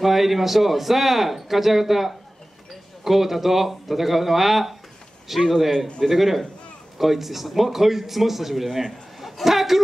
参りましょう。さあ勝ち上がった浩太と戦うのはシードで出てくる。こいつもこいつも久しぶりだね。タクロ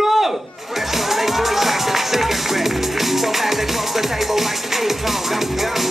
ー!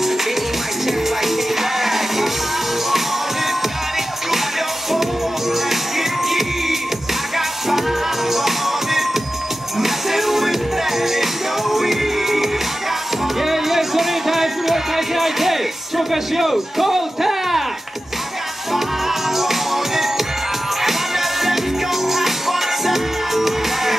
紹介しようコウタ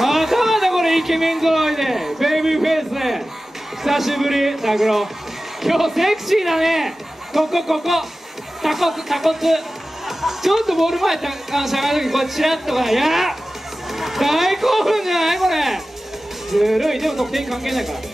またまたこれイケメン揃いでベイビーフェイスで久しぶりタクロ。今日セクシーだね。ここここ。タコツタコツちょっとボール前たあのしゃがる時こうチラッとかいや大ずるい。でも得点関係ないから。さ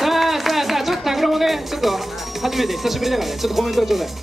あさあさあちょっとタクロもねちょっと初めて久しぶりだからね。ちょっとコメントちょうだい。そ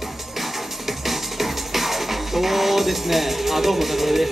うですね、あどうも、拓郎です。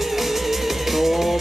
と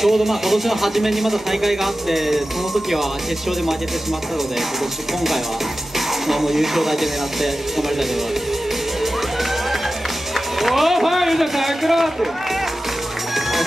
ちょうどまあ今年の初めにまた大会があって、その時は決勝で負けてしまったので、今年今回は、まあ、もう優勝だけ狙って頑張りたいと思います。おーファイルだタクロって。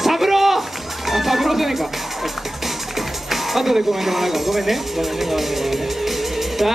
サブローあサブロじゃねえか。後でコメントもらうから。ごめんね。ごめんねごめんね。ごめんねさ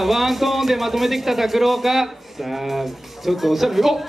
あワントーンでまとめてきた拓郎か。さあちょっとおしゃれお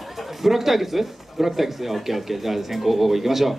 ブラック対決？ブラック対決オッケーオッケー。じゃあ先行後攻いきましょ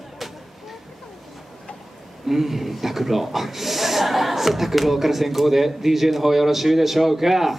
う。うん拓郎。さあ拓郎から先行で DJ の方よろしいでしょうか。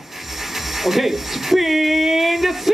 OK スピンでスイ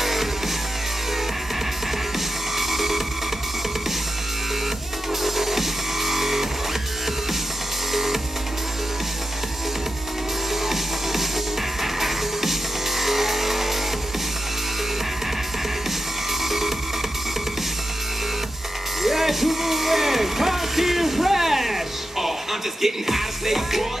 I'm just getting high, stay broad.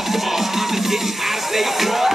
I'm just getting high. Stay.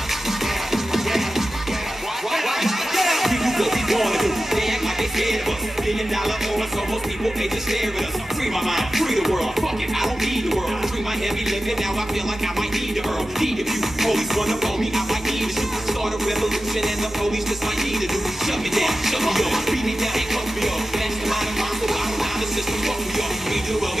Scared of us. Billion dollar owners, so most people they just stare at us. Free my mind, free the world. Fuck it, I don't need the world. Free my heavy living, now I feel like I might need the earl. Need a few police wanna roll me, I might need a shoot. Start a revolution and the police just might need a do. Shut me down, shut me up, beat me down and cut me up. Mastermind of mine, so I'm down the system, fuck me up. We do what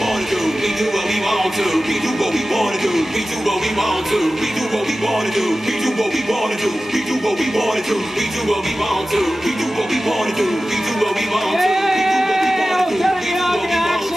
wanna do. We do what we want to, we do what we wanna do. We do what we want to, we do what we wanna do. We do what we wanna do, we do what we wanna do. We do what we want to, we do what we wanna do. We do what we want to, we do what we wanna do. We do what we want to, we do what we want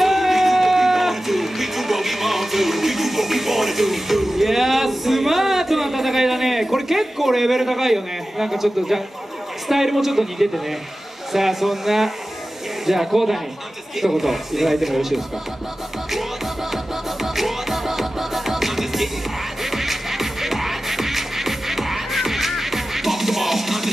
to. We do what we wanna do, we do what we wanna do. いやースマートな戦いだねこれ結構レベル高いよねなんかちょっとじゃスタイルもちょっと似ててねさあそんなじゃあコーダに一言いただいてもよろしいですか？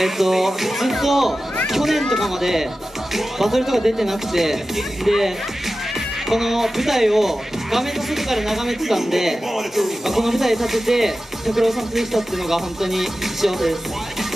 えっとずっと去年とかまでバトルとか出てなくてでこの舞台を画面の外から眺めてたんで、まあこの舞台立てて拓郎さんとできたっていうのが本当に幸せです。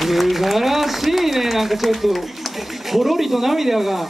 素晴らしいね。なんかちょっとほろりと涙が。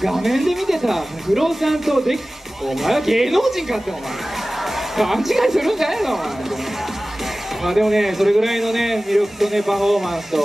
画面で見てた。不老さんとできお前は芸能人かってお前。勘違いするんじゃないのお前。まあでもねそれぐらいのね魅力とねパフォーマンスと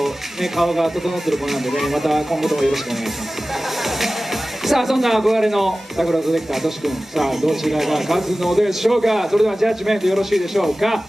ね顔が整ってる子なんでねまた今後ともよろしくお願いします。さあそんな憧れの拓郎とできたとし君。さあどちらが勝つのでしょうか。それではジャッジメントよろしいでしょうか。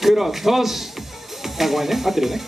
黒としあごめんね。合ってるね。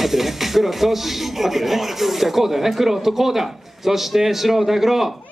合ってるね。黒とし合ってるね。じゃあこうだよね。黒とこうだ。そして白拓郎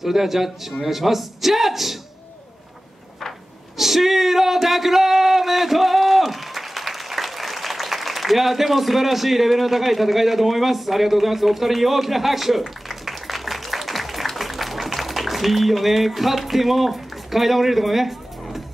それではジャッジお願いします。ジャッジ。白拓郎おめといやでも素晴らしいレベルの高い戦いだと思います。ありがとうございます。お二人に大きな拍手。いいよね。勝っても階段降りるとこね。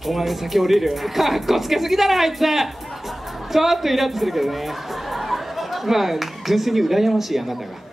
お前が先降りるよね。かっこつけすぎだなあいつ。ちょっとイラッとするけどね。まあ純粋に羨ましいあなたが